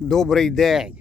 Добрий день.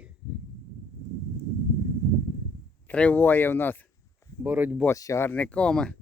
Триває в нас боротьба з чагарниками.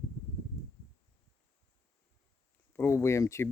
Пробуємо, чи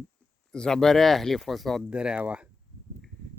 забере гліфосат дерева,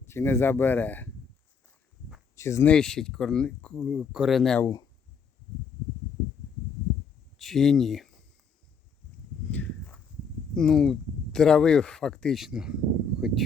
чи не забере, чи знищить кореневу, чи ні. Ну, трави фактично, хоч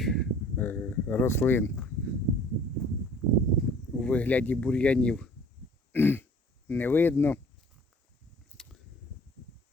е, рослин вигляді бур'янів не видно,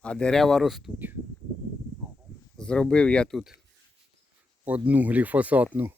а дерева ростуть. Зробив я тут одну гліфосатну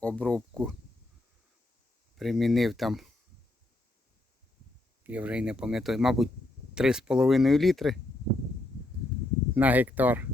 обробку. Примінив там, я вже й не пам'ятаю, мабуть, 3,5 літри на гектар.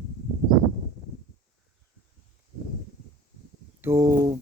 То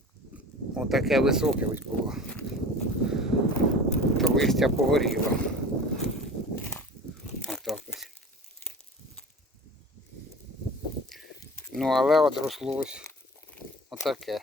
отаке високе ось було. То листя погоріло. Отак ось. Ну, але одросло отаке.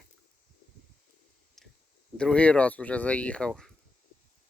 Другий раз вже заїхав,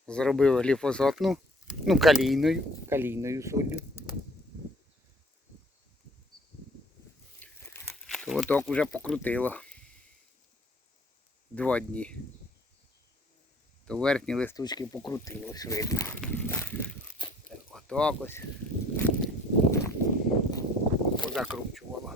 зробив гліфосатну, ну калійною, калійною солью. То отак вже покрутило. Два дні. То верхні листочки покрутилось, видно. Отак ось. Позакручувало.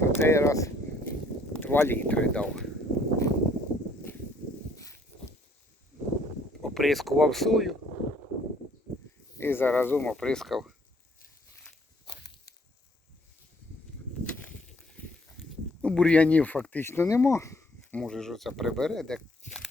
То цей раз 2 літри дав. Оприскував сою і заразом оприскав. Ну, бур'янів фактично нема. Може ж оце прибере, де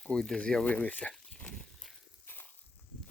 куди з'явилися.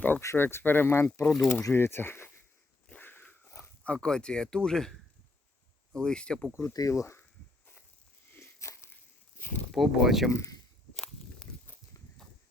Так що експеримент продовжується. Акація теж листя покрутило. Побачимо.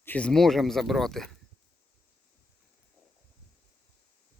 Чи зможемо забрати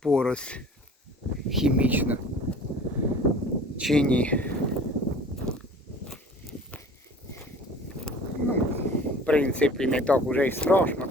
порось хімічно чи ні. Ну, в принципі, не так уже й страшно.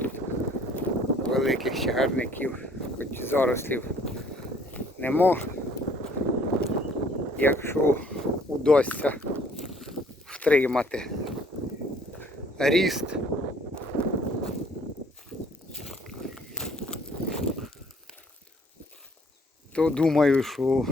Великих чагарників, хоч зарослів нема. Якщо удасться втримати ріст. То думаю, що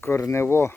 корнево,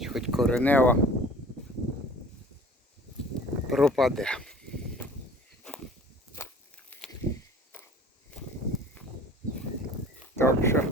чи хоч коренева пропаде. Так що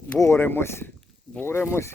боремось, боремось.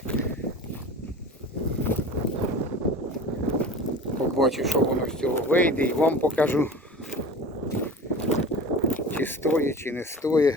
Побачу, що воно з цього вийде і вам покажу. Чи стоїть, чи не стоїть.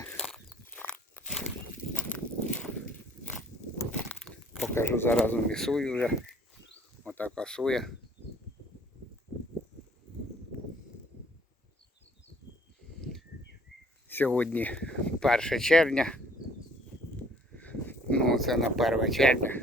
Покажу зараз у сою вже. Отака соя. Сьогодні 1 червня. Ну це на 1 червня.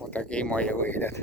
Отакий має вигляд.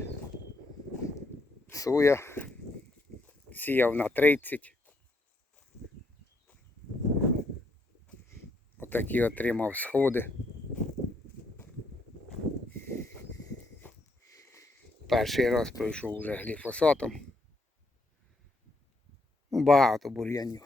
Соя. Сіяв на 30. Отакі отримав сходи. Перший раз пройшов вже гліфосатом. Ну, багато бур'янів.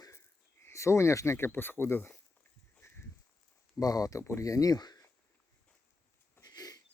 Соняшники посходили. Багато бур'янів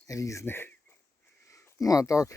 різних. Ну а так,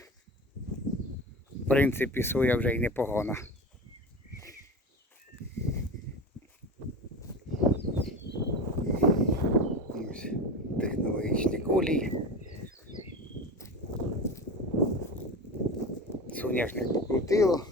в принципі, соя вже й непогана. Ось технологічні колії. Соняшник покрутило.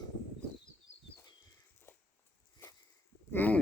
Ну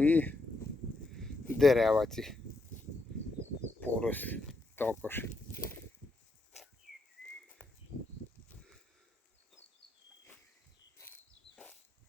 і дерева ці порос також.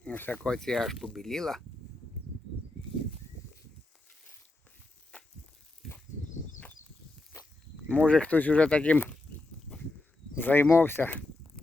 Ось акація аж побіліла. Може хтось уже таким займався,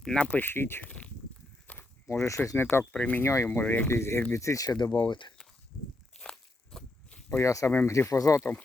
напишіть. Може щось не так приміняю, може якийсь гербіцид ще додати. Бо я самим гліфозотом.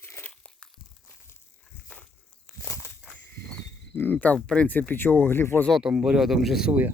Ну, Та в принципі чого гліфозотом, бо рядом же.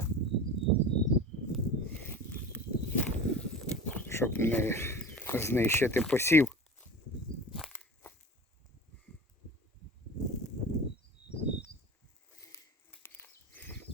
Щоб не знищити посів.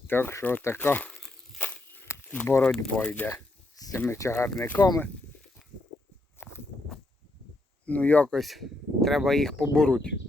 Так що така боротьба йде з цими чагарниками. Ну якось треба їх поборути.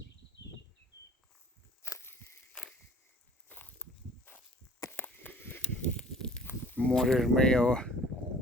Може ж ми його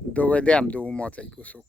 доведемо до ума цей кусок.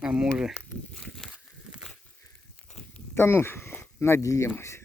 А може. Та ну, надіємось.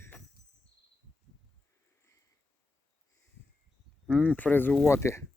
Фрезувати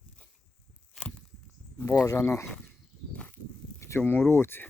в цьому році.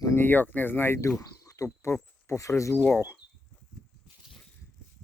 Ну ніяк не знайду, хто б по- пофрезував.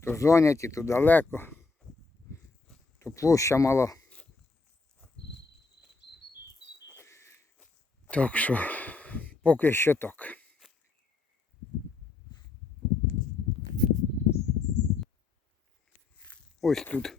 То зоняті, то далеко, то площа мала. Так що поки що так. Ось тут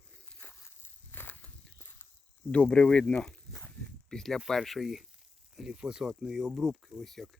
добре видно після першої гліфосатної обрубки, ось як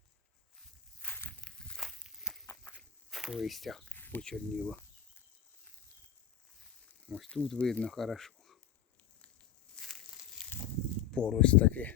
листя почорніло. Ось тут видно хорошо. Порость таки.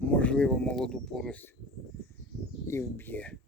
Можливо, молоду порость і вб'є.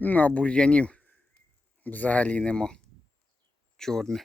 Ну, а бур'янів взагалі нема. Чорне.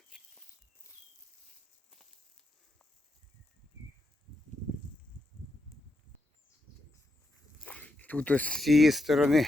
Тут ось з цієї сторони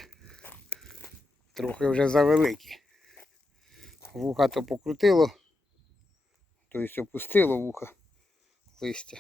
трохи вже завеликі. Вуха то покрутило, тобто опустило вуха листя.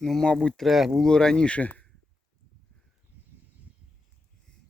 Ну, мабуть, треба було раніше.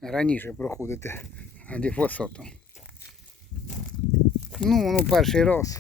Раніше проходити гліфосатом. Ну, воно перший раз.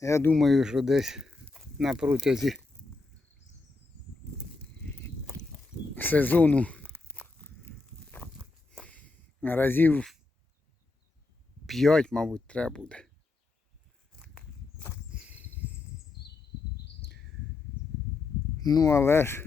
Я думаю, що десь на протязі сезону разів 5, мабуть, треба буде. Ну, але ж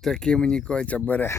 таки мені Катя бере.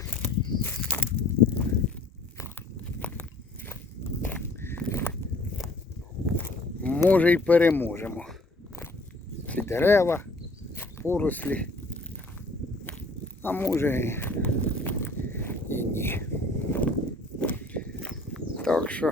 Може і переможемо. Ці дерева, порослі. А може і ні. Так що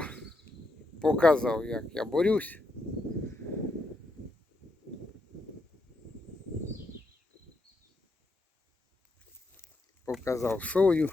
показав, як я борюсь. Показав сою.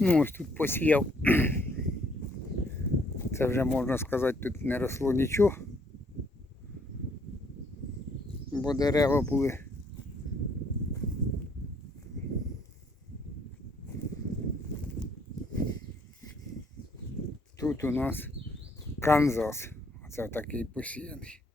Ну ось тут посіяв. Це вже можна сказати, тут не росло нічого. Бо дерева були. Тут у нас Канзас. Оце такий посіяний.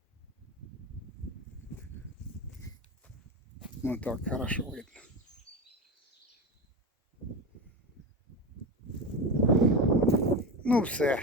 Ну так, хорошо видно. Ну все.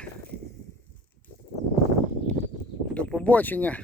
До побачення.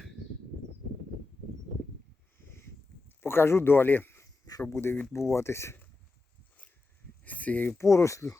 Покажу далі, що буде відбуватись з цією порослю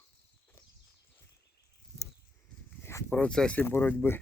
в процесі боротьби.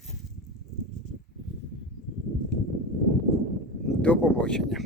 До побачення.